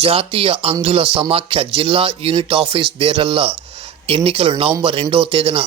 జాతీయ అంధుల సమాఖ్య జిల్లా యూనిట్ ఆఫీస్ బేరల్ల ఎన్నికలు నవంబర్ రెండవ తేదీన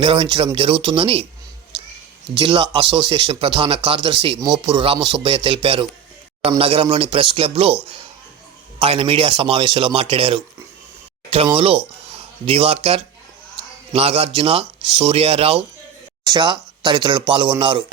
నిర్వహించడం జరుగుతుందని జిల్లా అసోసియేషన్ ప్రధాన కార్యదర్శి మోపూరు రామసుబ్బయ్య తెలిపారు. నగరంలోని ప్రెస్ క్లబ్లో ఆయన మీడియా సమావేశంలో మాట్లాడారు. క్రమంలో దివాకర్ నాగార్జున సూర్యారావు షా తదితరులు పాల్గొన్నారు.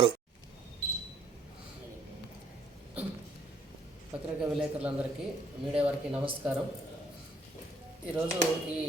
పత్రికా విలేకరులందరికీ మీడియా వారికి నమస్కారం. ఈరోజు ఈ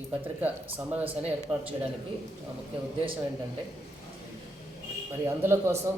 ఈ పత్రిక సమావేశాన్ని ఏర్పాటు చేయడానికి ముఖ్య ఉద్దేశం ఏంటంటే మరి అందుల కోసం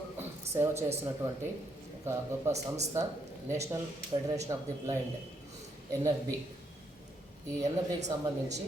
సేవ చేస్తున్నటువంటి ఒక గొప్ప సంస్థ national federation of the blind NFB ఈ ఎన్ఎఫ్బికి సంబంధించి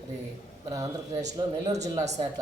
మరి మన ఆంధ్రప్రదేశ్లో నెల్లూరు జిల్లా శాఖ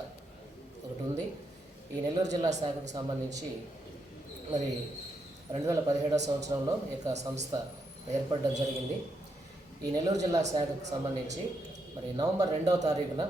ఒకటి ఉంది. ఈ నెల్లూరు జిల్లా శాఖకు సంబంధించి మరి రెండు వేల పదిహేడవ సంవత్సరంలో ఈ యొక్క సంస్థ ఏర్పడడం జరిగింది. ఈ నెల్లూరు జిల్లా శాఖకు సంబంధించి మరి నవంబర్ రెండవ తారీఖున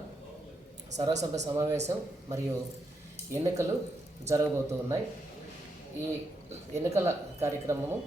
సర్వసభ్య సమావేశం మరియు ఎన్నికలు జరగబోతూ ఉన్నాయి. ఈ ఎన్నికల కార్యక్రమము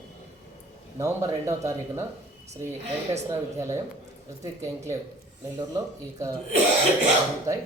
నవంబర్ రెండవ తారీఖున శ్రీ వెంకటేశ్వర విద్యాలయం రిత్విక్ ఎంక్లేవ్ నెల్లూరులో ఈ జరుగుతాయి.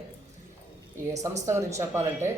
ఈ సంస్థ గురించి చెప్పాలంటే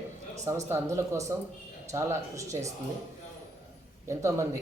సంస్థ అందుల కోసం చాలా కృషి చేస్తుంది. ఎంతోమంది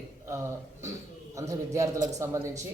అంధ విద్యార్థులకు సంబంధించి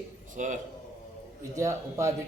విద్యా ఉపాధి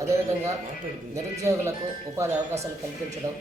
అదేవిధంగా నిరుద్యోగులకు ఉపాధి అవకాశాలు కల్పించడం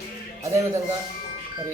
అదేవిధంగా మరి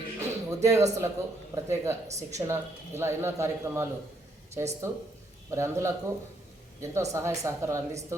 ఉద్యోగస్తులకు ప్రత్యేక శిక్షణ ఇలా ఎన్నో కార్యక్రమాలు చేస్తూ మరి అందులకు ఎంతో సహాయ సహకారాలు అందిస్తూ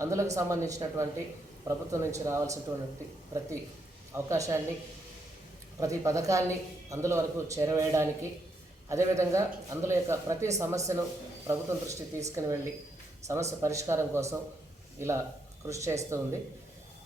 అందులకు సంబంధించినటువంటి ప్రభుత్వం నుంచి రావాల్సినటువంటి ప్రతి అవకాశాన్ని ప్రతి పథకాన్ని అందులో వరకు చేరవేయడానికి అదేవిధంగా అందులో యొక్క ప్రతి సమస్యను ప్రభుత్వం దృష్టికి తీసుకుని వెళ్ళి సమస్య పరిష్కారం కోసం ఇలా కృషి చేస్తూ ఉంది.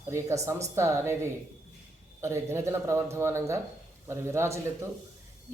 మరి యొక్క సంస్థ అనేది మరి దినదిన ప్రవర్ధమానంగా మరి విరాజులెత్తు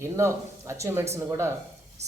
ఎన్నో అచీవ్మెంట్స్ని కూడా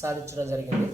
సాధించడం జరిగింది.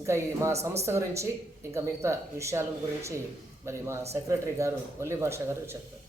ఇంకా ఈ మా సంస్థ గురించి ఇంకా మిగతా విషయాల గురించి మరి మా సెక్రటరీ గారు ఒల్లి భాష గారు చెప్తారు.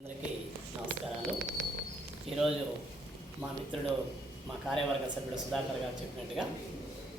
అందరికీ నమస్కారాలు. ఈరోజు మా మిత్రుడు మా కార్యవర్గ సభ్యుడు సుధాకర్ గారు చెప్పినట్టుగా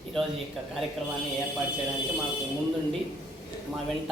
ఈరోజు ఈ యొక్క కార్యక్రమాన్ని ఏర్పాటు చేయడానికి మాకు ముందుండి మా వెంట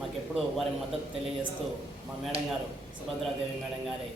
మాకెప్పుడు వారి మద్దతు తెలియజేస్తూ మా మేడం గారు సుభద్రాదేవి మేడం గారి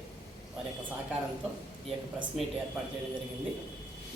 వారి యొక్క సహకారంతో ఈ యొక్క ప్రెస్ మీట్ ఏర్పాటు చేయడం జరిగింది.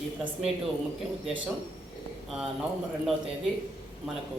ఈ ప్రెస్ మీటు ముఖ్య ఉద్దేశం నవంబర్ రెండవ తేదీ మనకు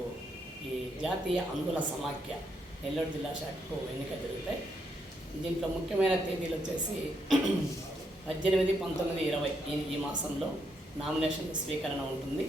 ఈ జాతీయ అంధుల సమాఖ్య నెల్లూరు జిల్లా శాఖకు ఎన్నిక జరుగుతాయి. దీంట్లో ముఖ్యమైన తేదీలు వచ్చేసి పద్దెనిమిది పంతొమ్మిది ఇరవై ఈ ఈ మాసంలో నామినేషన్ స్వీకరణ ఉంటుంది.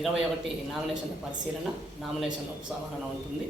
ఇరవై ఒకటి నామినేషన్ల పరిశీలన నామినేషన్ల ఉపసంహరణ ఉంటుంది.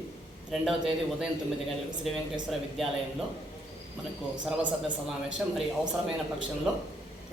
రెండవ తేదీ ఉదయం తొమ్మిది గంటలకు శ్రీ వెంకటేశ్వర విద్యాలయంలో మనకు సర్వసభ్య సమావేశం మరి అవసరమైన పక్షంలో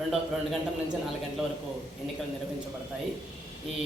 రెండో రెండు గంటల నుంచి నాలుగు గంటల వరకు ఎన్నికలు నిర్వహించబడతాయి. ఈ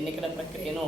ఎన్నికల ప్రక్రియను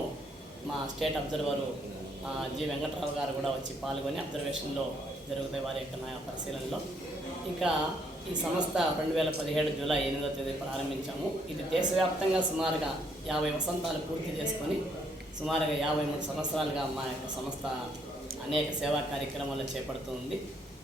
మా స్టేట్ అబ్జర్వరు జి వెంకటరావు గారు కూడా వచ్చి పాల్గొని అబ్జర్వేషన్లో జరుగుతాయి వారి యొక్క పరిశీలనలో. ఇంకా ఈ సంస్థ రెండు వేల పదిహేడు జూలై ఎనిమిదో తేదీ ప్రారంభించాము. ఇది దేశవ్యాప్తంగా సుమారుగా యాభై వసంతాలు పూర్తి చేసుకొని సుమారుగా యాభై మూడు సంవత్సరాలుగా మా యొక్క సంస్థ అనేక సేవా కార్యక్రమాలు చేపడుతుంది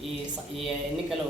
ఈ స- ఈ ఎన్నికలు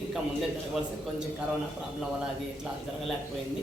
ఇంకా ముందే జరగవలసి కొంచెం కరోనా ప్రాబ్లం వల్ల అది ఇట్లా జరగలేకపోయింది.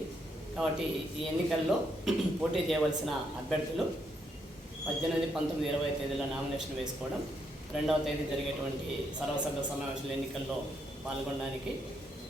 కాబట్టి ఈ ఎన్నికల్లో పోటీ చేయవలసిన అభ్యర్థులు పద్దెనిమిది పంతొమ్మిది ఇరవై తేదీలో నామినేషన్ వేసుకోవడం రెండవ తేదీ జరిగేటువంటి సర్వసభ్య సమావేశాల ఎన్నికల్లో పాల్గొనడానికి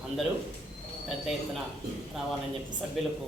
అందరూ పెద్ద ఎత్తున రావాలని చెప్పి సభ్యులకు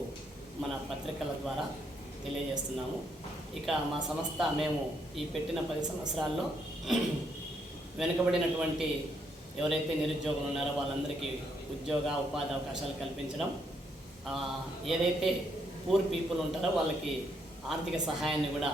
మన పత్రికల ద్వారా తెలియజేస్తున్నాము. ఇక మా సంస్థ మేము ఈ పెట్టిన పది సంవత్సరాల్లో వెనుకబడినటువంటి ఎవరైతే నిరుద్యోగులు ఉన్నారో వాళ్ళందరికీ ఉద్యోగ ఉపాధి అవకాశాలు కల్పించడం ఏదైతే పూర్ పీపుల్ ఉంటారో వాళ్ళకి ఆర్థిక సహాయాన్ని కూడా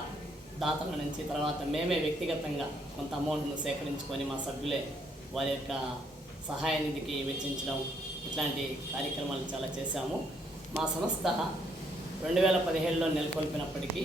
దాతల నుంచి తర్వాత మేమే వ్యక్తిగతంగా కొంత అమౌంట్ను సేకరించుకొని మా సభ్యులే వారి యొక్క సహాయ నిధికి వెచ్చించడం ఇట్లాంటి కార్యక్రమాలు చాలా చేశాము. మా సంస్థ రెండు వేల పదిహేడులో నెలకొల్పినప్పటికీ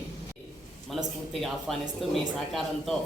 మనస్ఫూర్తిగా ఆహ్వానిస్తూ మీ సహకారంతో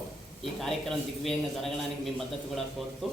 ఈ కార్యక్రమం దిగ్విజయంగా జరగడానికి మీ మద్దతు కూడా కోరుతూ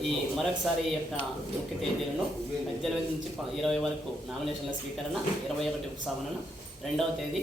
ఈ మరొకసారి ఈ యొక్క ముఖ్య తేదీలను పద్దెనిమిది నుంచి ప- ఇరవై వరకు నామినేషన్ల స్వీకరణ ఇరవై ఒకటి ఉపసంహరణ రెండవ తేదీ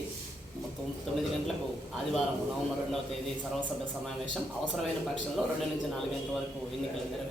తొమ్మిది గంటలకు ఆదివారం నవంబర్ రెండవ తేదీ సర్వసభ్య సమావేశం. అవసరమైన పక్షంలో రెండు నుంచి నాలుగు గంటల వరకు ఎన్నికలు నిర్వహించబడతాయి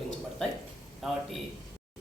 కాబట్టి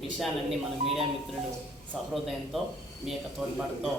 విషయాలన్నీ మన మీడియా మిత్రులు సహృదయంతో మీ యొక్క తోడ్పాటుతో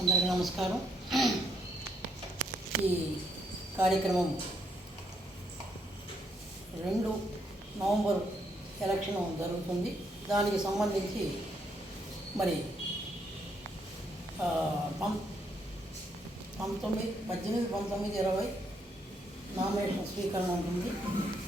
అందరికీ నమస్కారం. ఈ కార్యక్రమం రెండు నవంబర్ ఎలక్షన్ జరుగుతుంది. దానికి సంబంధించి మరి పం పంతొమ్మిది పద్దెనిమిది పంతొమ్మిది ఇరవై నామినేషన్ స్వీకరణ ఉంటుంది.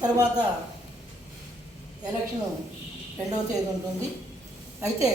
తర్వాత ఎలక్షన్ రెండవ తేదీ ఉంటుంది. అయితే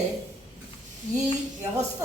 ఈ వ్యవస్థ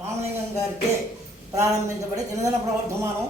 రామలింగం గారికే ప్రారంభించబడి దినదిన ప్రవర్ధమానం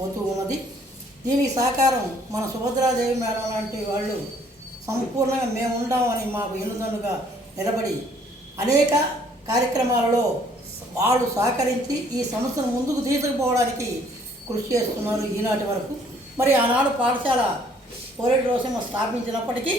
అవుతూ ఉన్నది. దీనికి సహకారం మన సుభద్రాదేవి మేడం లాంటి వాళ్ళు సంపూర్ణంగా మేము ఉండామని మాకు ఎన్నుదన్నుగా నిలబడి అనేక కార్యక్రమాలలో వాళ్ళు సహకరించి ఈ సంస్థను ముందుకు తీసుకుపోవడానికి కృషి చేస్తున్నారు ఈనాటి వరకు. మరి ఆనాడు పాఠశాల కోరేటి రోసమ్మ స్థాపించినప్పటికీ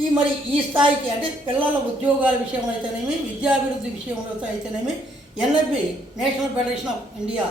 ఈ మరి ఈ స్థాయికి అంటే పిల్లల ఉద్యోగాల విషయంలో అయితేనేమి విద్యాభివృద్ధి విషయంలో అయితేనేమి NFB national federation of India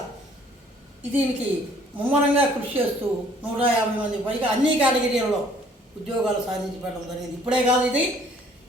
దీనికి ముమ్మరంగా కృషి చేస్తూ నూట యాభై మంది పైగా అన్ని కేటగిరీలలో ఉద్యోగాలు సాధించి పెట్టడం జరిగింది. ఇప్పుడే కాదు ఇది.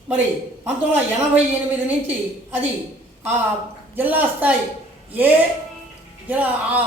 మరి పంతొమ్మిది వందల ఎనభై ఎనిమిది నుంచి అది ఆ జిల్లా స్థాయి ఏ జిల్లా ఆ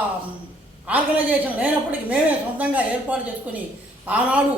ఆర్గనైజేషన్ లేనప్పటికీ మేమే సొంతంగా ఏర్పాటు చేసుకుని ఆనాడు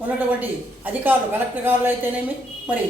ఉన్నటువంటి అధికారులు కలెక్టర్ గారులు అయితేనేమి మరి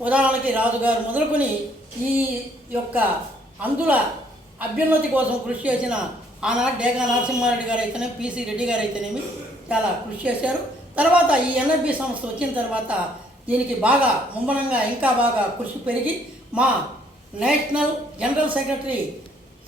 ఉదాహరణకి రాజుగారు మొదలుకొని ఈ యొక్క అందుల అభ్యున్నతి కోసం కృషి చేసిన ఆనాడు డేగా నరసింహారెడ్డి గారు అయితేనే పీసీ రెడ్డి గారు అయితేనేమి చాలా కృషి చేశారు. తర్వాత ఈ ఎన్ఎఫ్బి సంస్థ వచ్చిన తర్వాత దీనికి బాగా ముమ్మనంగా ఇంకా బాగా కృషి పెరిగి మా national general secretary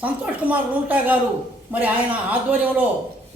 Santosh Kumar Runta గారు మరి ఆయన ఆధ్వర్యంలో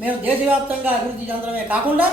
మేము దేశవ్యాప్తంగా అభివృద్ధి చెందడమే కాకుండా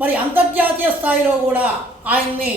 మరి అంతర్జాతీయ స్థాయిలో కూడా ఆయన్ని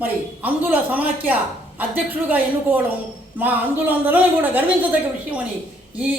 మరి అందుల సమాఖ్య అధ్యక్షుడిగా ఎన్నుకోవడం మా అందులందరం కూడా గర్వించదగ్గ విషయం అని ఈ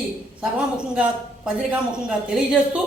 సభాముఖంగా పత్రికాముఖంగా తెలియజేస్తూ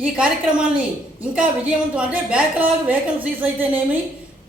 ఈ కార్యక్రమాన్ని ఇంకా విజయవంతం అంటే బ్యాక్లాగ్ వేకెన్సీస్ అయితేనేమి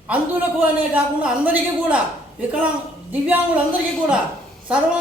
అందులకు అనే కాకుండా అందరికీ కూడా వికలాం దివ్యాంగులందరికీ కూడా సర్వ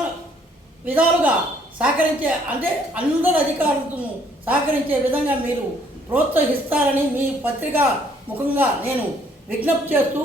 విధాలుగా సహకరించే అంటే అందరి అధికారులతో సహకరించే విధంగా మీరు ప్రోత్సహిస్తారని మీ పత్రికా ముఖంగా నేను విజ్ఞప్తి చేస్తూ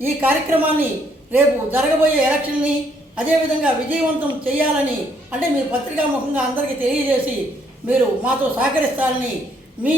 ఈ కార్యక్రమాన్ని రేపు జరగబోయే ఎలక్షన్ని అదేవిధంగా విజయవంతం చేయాలని అంటే మీ పత్రికా ముఖంగా అందరికీ తెలియజేసి మీరు మాతో సహకరిస్తారని మీ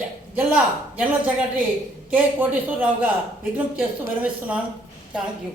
జ- జిల్లా జనరల్ సెక్రటరీ కె కోటేశ్వరరావుగా విజ్ఞప్తి చేస్తూ విరమిస్తున్నాను. థ్యాంక్ యూ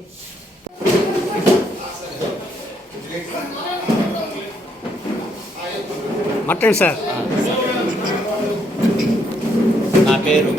మట్టండి సార్. పేరు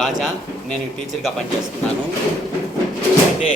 రాజా. నేను టీచర్గా పనిచేస్తున్నాను. అయితే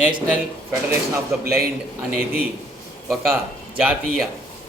national federation of the blind అనేది ఒక జాతీయ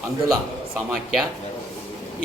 అందుల సమాఖ్య.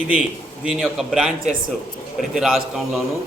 ఇది దీని యొక్క బ్రాంచెస్ ప్రతి రాష్ట్రంలోనూ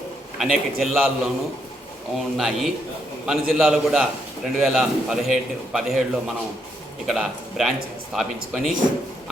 అనేక జిల్లాల్లోనూ ఉన్నాయి. మన జిల్లాలో కూడా రెండు వేల పదిహేడు పదిహేడులో మనం ఇక్కడ బ్రాంచ్ స్థాపించుకొని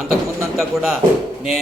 అంతకుముందంతా కూడా నే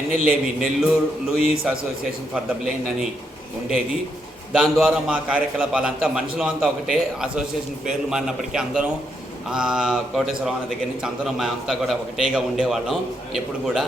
NLAB Nellore Louis association for the blind అని ఉండేది. దాని ద్వారా మా కార్యకలాపాలంతా మనుషులంతా ఒకటే అసోసియేషన్ పేర్లు మారినప్పటికీ అందరం కోటేశ్వరం అన్న దగ్గర నుంచి అందరం మా అంతా కూడా ఒకటేగా ఉండేవాళ్ళం ఎప్పుడు కూడా.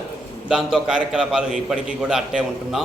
దాంతో కార్యకలాపాలు ఇప్పటికీ కూడా అట్టే ఉంటున్నాం.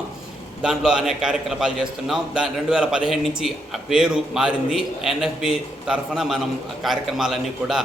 దాంట్లో అనేక కార్యకలాపాలు చేస్తున్నాం. దా రెండు వేల పదిహేడు నుంచి ఆ పేరు మారింది. ఎన్ఎఫ్బి తరఫున మనం కార్యక్రమాలన్నీ కూడా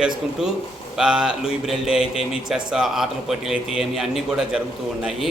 చేసుకుంటూ లూయి బ్రెల్ డే అయితే ఏమి చెస్ ఆటల పోటీలు అయితే ఏమి అన్నీ కూడా జరుగుతూ ఉన్నాయి.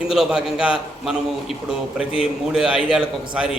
ఇందులో భాగంగా మనము ఇప్పుడు ప్రతి మూడు ఐదేళ్ళకు ఒకసారి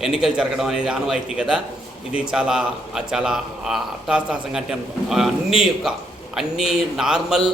ఎన్నికలు జరగడం అనేది ఆనవాయితీ కదా. ఇది చాలా చాలా ఆ, అట్టాసాసంగా అంటే అన్ని యొక్క అన్ని నార్మల్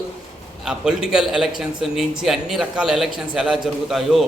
పొలిటికల్ ఎలక్షన్స్ నుంచి అన్ని రకాల ఎలక్షన్స్ ఎలా జరుగుతాయో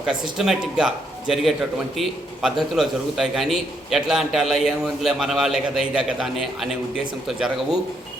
ఒక సిస్టమేటిక్గా జరిగేటటువంటి పద్ధతిలో జరుగుతాయి. కానీ ఎట్లా అంటే అలా ఏముందిలే మన వాళ్ళే కదా ఇదే కదా అనే అనే ఉద్దేశంతో జరగవు.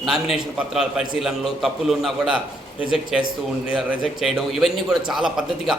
నామినేషన్ పత్రాల పరిశీలనలో తప్పులు ఉన్నా కూడా రిజెక్ట్ చేస్తూ ఉండి రిజెక్ట్ చేయడం ఇవన్నీ కూడా చాలా పద్ధతిగా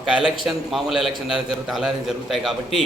ఒక ఎలక్షన్ మామూలు ఎలక్షన్ ఎలా జరుగుతాయి అలానే జరుగుతాయి కాబట్టి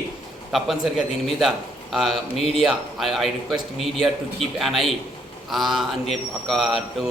తప్పనిసరిగా దీని మీద media I request media to keep an eye అని చెప్పి ఒక టు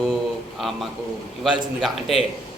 మాకు ఇవ్వాల్సిందిగా అంటే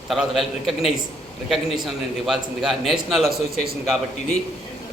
తర్వాత వెల్ రికగ్నైజ్ రికగ్నిషన్ అనేది ఇవ్వాల్సిందిగా నేషనల్ అసోసియేషన్ కాబట్టి ఇది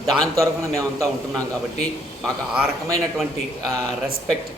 దాని తరఫున మేమంతా ఉంటున్నాం కాబట్టి మాకు ఆ రకమైనటువంటి రెస్పెక్ట్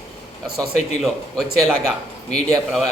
సొసైటీలో వచ్చేలాగా మీడియా ప్రవ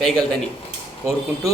చేయగలదని కోరుకుంటూ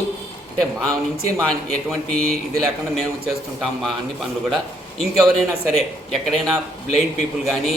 అంటే మా నుంచి మా ఎటువంటి ఇది లేకుండా మేము చేస్తుంటాం మా అన్ని పనులు కూడా. ఇంకెవరైనా సరే ఎక్కడైనా బ్లైండ్ పీపుల్ కానీ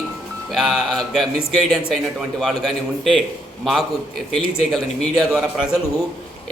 మిస్గైడెన్స్ అయినటువంటి వాళ్ళు కానీ ఉంటే మాకు తెలియజేయగలని మీడియా ద్వారా ప్రజలు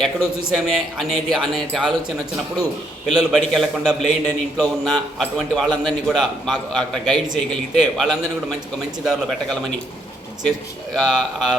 ఎక్కడో చూసామే అనేది అనే ఆలోచన వచ్చినప్పుడు పిల్లలు బడికి వెళ్ళకుండా బ్లైండ్ అని ఇంట్లో ఉన్న అటువంటి వాళ్ళందరినీ కూడా మాకు అక్కడ గైడ్ చేయగలిగితే వాళ్ళందరినీ కూడా మంచి ఒక మంచి దారిలో పెట్టగలమని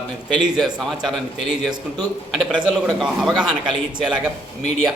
మీకు తెలియజే సమాచారాన్ని తెలియజేసుకుంటూ అంటే ప్రజల్లో కూడా అవగాహన కలిగించేలాగా మీడియా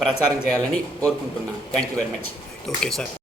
ప్రచారం చేయాలని కోరుకుంటున్నాను. Thank you very much okay sir